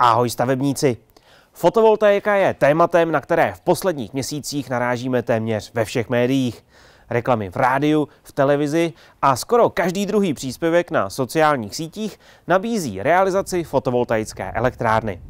Ahoj stavebníci! Fotovoltaika je tématem, na které v posledních měsících narážíme téměř ve všech médiích. Reklamy v rádiu, v televizi a skoro každý druhý příspěvek na sociálních sítích nabízí realizaci fotovoltaické elektrárny.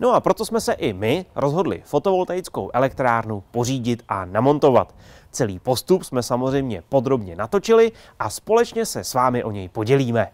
No a proto jsme se i my rozhodli fotovoltaickou elektrárnu pořídit a namontovat. Celý postup jsme samozřejmě podrobně natočili a společně se s vámi o něj podělíme.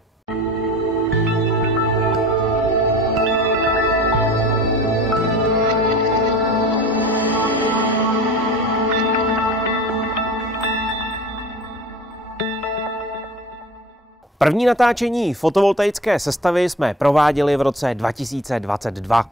První natáčení fotovoltaické sestavy jsme prováděli v roce 2022.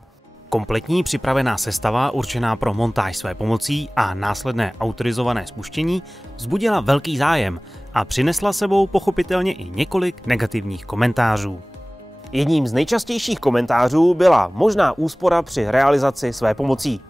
Kompletní připravená sestava určená pro montáž své pomocí a následné autorizované spuštění vzbudila velký zájem a přinesla sebou pochopitelně i několik negativních komentářů. Jedním z nejčastějších komentářů byla možná úspora při realizaci své pomocí.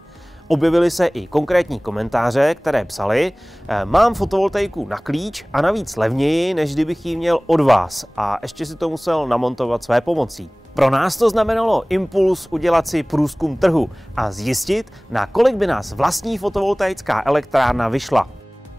Objevily se i konkrétní komentáře, které psali, eh, mám fotovoltaiku na klíč a navíc levněji, než kdybych ji měl od vás a ještě si to musel namontovat své pomocí. Pro nás to znamenalo impuls udělat si průzkum trhu a zjistit, na kolik by nás vlastní fotovoltaická elektrárna vyšla.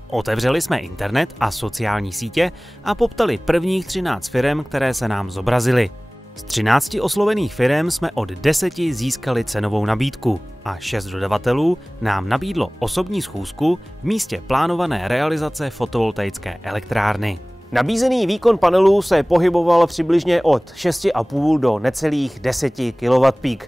Otevřeli jsme internet a sociální sítě a poptali prvních 13 firm, které se nám zobrazily. Z 13 oslovených firm jsme od 10 získali cenovou nabídku a 6 dodavatelů nám nabídlo osobní schůzku v místě plánované realizace fotovoltaické elektrárny. Nabízený výkon panelů se pohyboval přibližně od 6,5 do necelých 10 kWp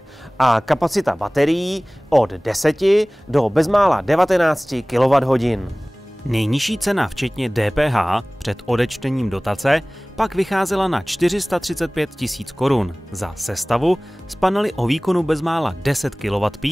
a kapacita baterií od 10 do bezmála 19 kWh. Nejnižší cena včetně DPH před odečtením dotace pak vycházela na 435 tisíc korun za sestavu s panely o výkonu bezmála 10 kWp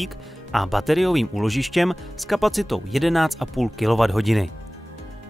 a bateriovým úložištěm s kapacitou 11,5 kWh.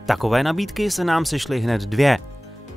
Takové nabídky se nám sešly hned dvě.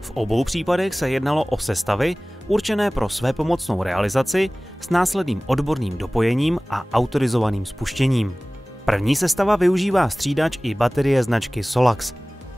V obou případech se jednalo o sestavy určené pro své pomocnou realizaci s následným odborným dopojením a autorizovaným spuštěním. První sestava využívá střídač i baterie značky Solax.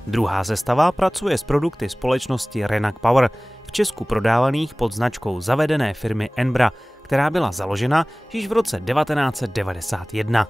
Druhá sestava pracuje s produkty společnosti Renac Power, v Česku prodávaných pod značkou zavedené firmy Enbra, která byla založena již v roce 1991.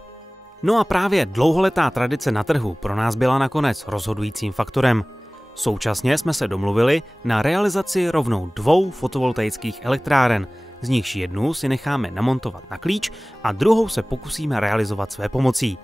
No a právě dlouholetá tradice na trhu pro nás byla nakonec rozhodujícím faktorem. Současně jsme se domluvili na realizaci rovnou dvou fotovoltaických elektráren, z nichž jednu si necháme namontovat na klíč a druhou se pokusíme realizovat své pomocí.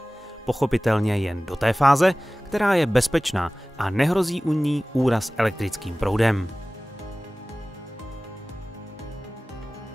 Pochopitelně jen do té fáze, která je bezpečná a nehrozí u ní úraz elektrickým proudem.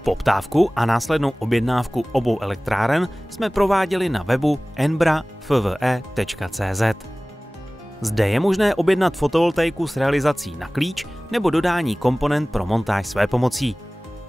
Poptávku a následnou objednávku obou elektráren jsme prováděli na webu enbrafve.cz. Zde je možné objednat fotovoltaiku s realizací na klíč nebo dodání komponent pro montáž své pomocí.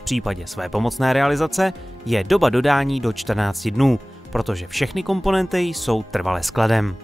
V případě své pomocné realizace je doba dodání do 14 dnů, protože všechny komponenty jsou trvale skladem.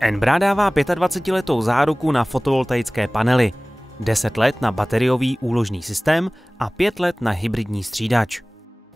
Enbra dává 25-letou záruku na fotovoltaické panely, 10 let na bateriový úložný systém a 5 let na hybridní střídač.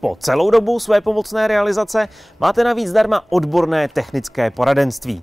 Po celou dobu své pomocné realizace máte navíc zdarma odborné technické poradenství.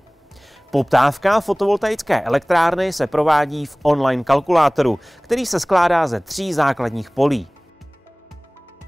Poptávka fotovoltaické elektrárny se provádí v online kalkulátoru, který se skládá ze tří základních polí.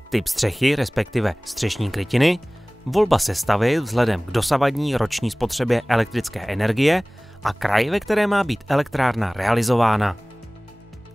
Typ střechy, respektive střešní krytiny, volba sestavy vzhledem k dosavadní roční spotřebě elektrické energie a kraj, ve které má být elektrárna realizována.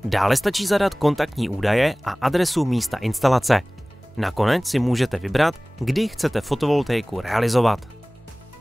Dále stačí zadat kontaktní údaje a adresu místa instalace. Nakonec si můžete vybrat, kdy chcete fotovoltaiku realizovat.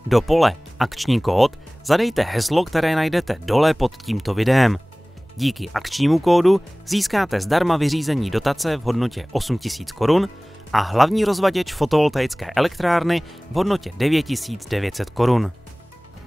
Do pole Akční kód zadejte heslo, které najdete dole pod tímto videem. Díky akčnímu kódu získáte zdarma vyřízení dotace v hodnotě 8000 korun a hlavní rozvaděč fotovoltaické elektrárny v hodnotě 9900 korun.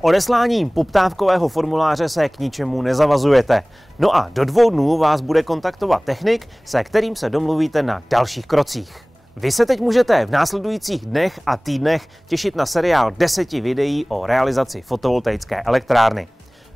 Odesláním poptávkového formuláře se k ničemu nezavazujete. No a do dvou dnů vás bude kontaktovat technik, se kterým se domluvíte na dalších krocích. Vy se teď můžete v následujících dnech a týdnech těšit na seriál 10 videí o realizaci fotovoltaické elektrárny.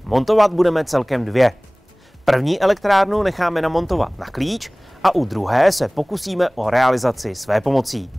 Montovat budeme celkem dvě. První elektrárnu necháme namontovat na klíč a u druhé se pokusíme o realizaci své pomocí.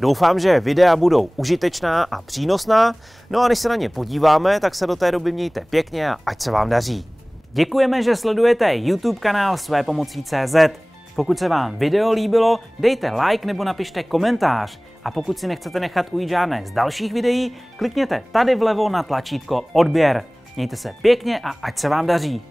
Doufám, že videa budou užitečná a přínosná, no a než se na ně podíváme, tak se do té doby mějte pěkně a ať se vám daří. Děkujeme, že sledujete YouTube kanál Své pomocí CZ. Pokud se vám video líbilo, dejte like nebo napište komentář. A pokud si nechcete nechat ujít žádné z dalších videí, klikněte tady vlevo na tlačítko odběr. Mějte se pěkně a ať se vám daří.